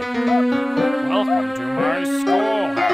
Welcome to my schoolhouse.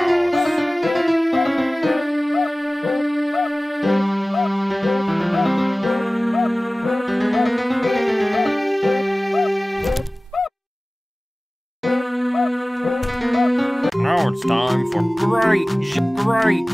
Now it's time for great, great,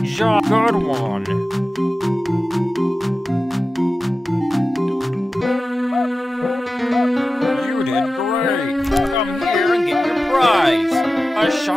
good one.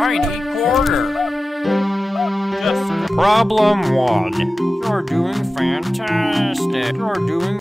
A shiny quarter. Just problem one. You're doing fantastic. You're doing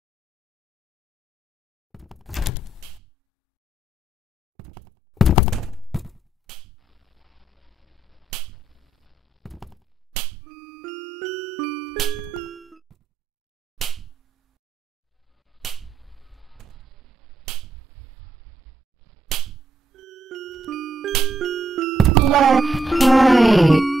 Let's play.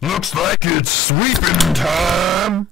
Looks like it's sweeping time!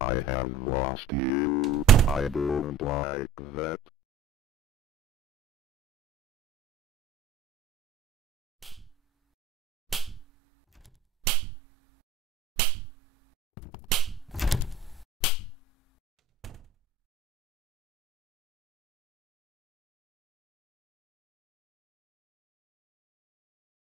I have lost you. I don't like that.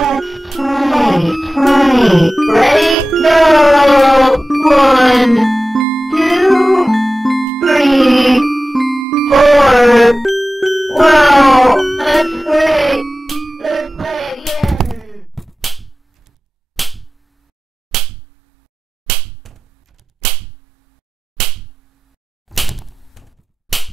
Let's play. Play.